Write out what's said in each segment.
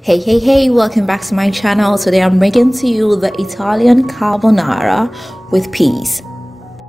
Hey hey hey welcome back to my channel. Today I'm bringing to you the Italian carbonara with peas.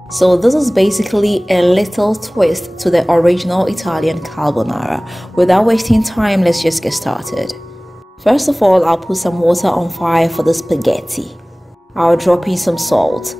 So this is basically a little twist to the original Italian carbonara. Without wasting time let's just get started. First of all I'll put some water on fire for the spaghetti. I'll drop in some salt.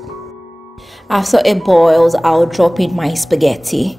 After it boils I'll drop in my spaghetti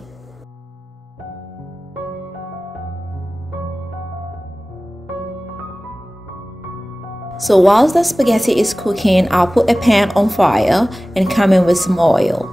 So whilst the spaghetti is cooking, I'll put a pan on fire and come in with some oil.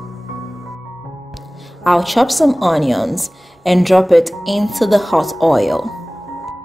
I'll chop some onions and drop it into the hot oil.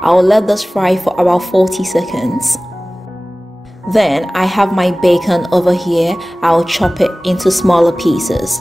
I'll let this fry for about 40 seconds. Then I have my bacon over here. I'll chop it into smaller pieces.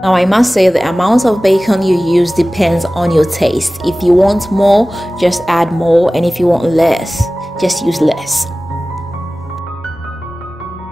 Now I must say the amount of bacon you use depends on your taste. If you want more, just add more and if you want less, just use less.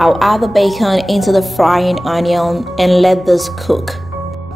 I'll add the bacon into the frying onion and let this cook.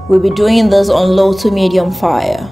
We'll be doing this on low to medium fire.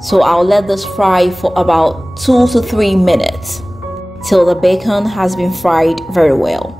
So I'll let this fry for about 2 to 3 minutes till the bacon has been fried very well.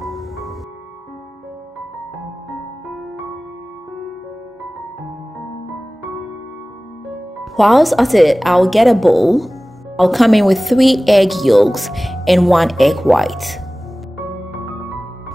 Whilst at it, I'll get a bowl. I'll come in with 3 egg yolks and 1 egg white.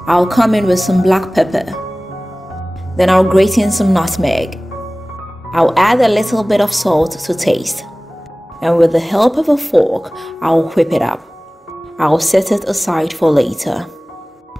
I'll come in with some black pepper. Then I'll grate in some nutmeg. I'll add a little bit of salt to taste. And with the help of a fork, I'll whip it up. I'll set it aside for later.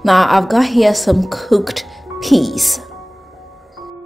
Now I've got here some cooked peas.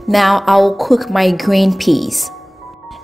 Now I'll cook my green peas.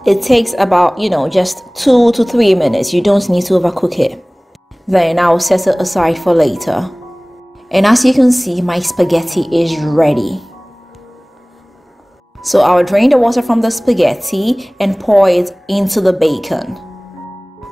It takes about, you know, just two to three minutes. You don't need to overcook it. Then I'll set it aside for later. And as you can see, my spaghetti is ready. So I'll drain the water from the spaghetti and pour it into the bacon.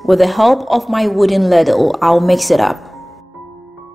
With the help of my wooden ladle, I'll mix it up.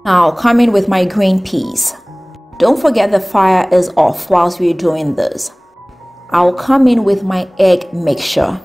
Now I'll come in with my green peas. Don't forget the fire is off whilst we're doing this. I'll come in with my egg mixture.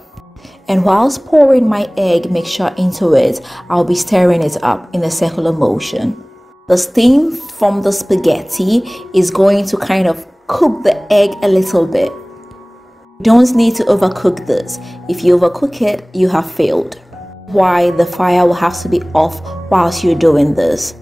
And whilst pouring my egg mixture into it, I'll be stirring it up in a circular motion. The steam from the spaghetti is going to kind of cook the egg a little bit. You don't need to overcook this. If you overcook it, you have failed. Why the fire will have to be off whilst you're doing this.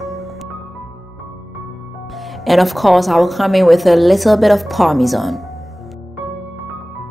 And of course, I will come in with a little bit of parmesan.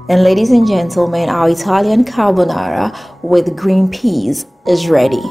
And ladies and gentlemen, our Italian carbonara with green peas is ready.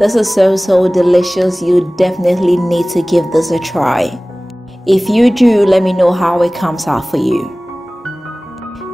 This is so so delicious. You definitely need to give this a try. If you do, let me know how it comes out for you.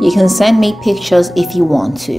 You can send me pictures if you want to.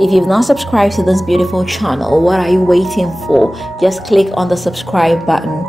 If you've not subscribed to this beautiful channel, what are you waiting for? Just click on the subscribe button.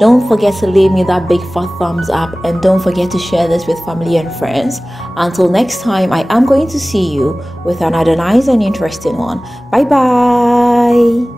Don't forget to leave me that big fat thumbs up and don't forget to share this with family and friends. Until next time, I am going to see you with another nice and interesting one. Bye bye.